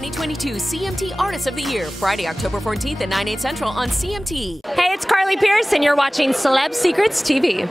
2022 CMT Artist of the Year, Friday, October 14th at 9, 8 central on CMT. Hey, it's Carly Pearce, and you're watching Celeb Secrets TV.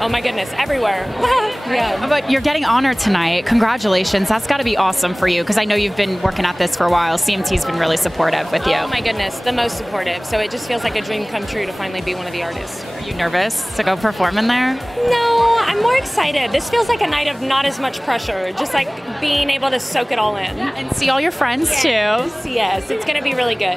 Oh my goodness, everywhere. yeah. But you're getting honored tonight. Congratulations. That's got to be awesome for you because I know you've been working at this for a while. CMT's been really supportive with you. Oh my goodness, the most supportive. So it just feels like a dream come true to finally be one of the artists. Are you nervous to go perform in there? No, I'm more excited. This feels like a night of not as much pressure, just like being able to soak it all in. And see all your friends too. Yes, it's going to be really good.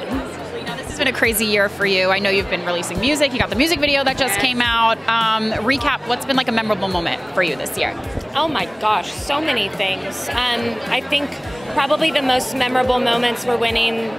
This has been a crazy year for you. I know you've been releasing music. You got the music video that just came out. Um, recap, what's been like a memorable moment for you this year? Oh my gosh, so many things. Um, I think probably the most memorable moments were winning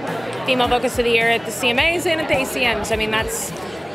Female Vocalist of the Year at the CMAs and at the ACMs. I mean, that's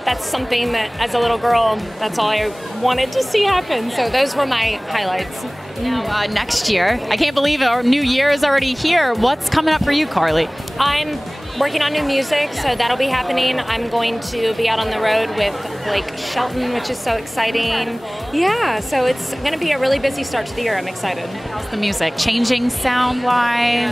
that's something that as a little girl, that's all I wanted to see happen. So those were my highlights. Now, uh, next year, I can't believe our new year is already here. What's coming up for you, Carly? I'm working on new music, so that'll be happening. I'm going to be out on the road with Blake Shelton, which is so exciting. Yeah, so it's going to be a really busy start to the year. I'm excited. How's the music? Changing sound wise?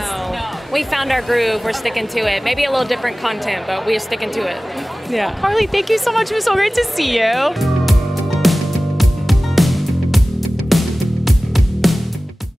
No. We found our groove. We're sticking to it. Maybe a little different content, but we're sticking to it. Yeah. Carly, thank you so much. It was so great to see you.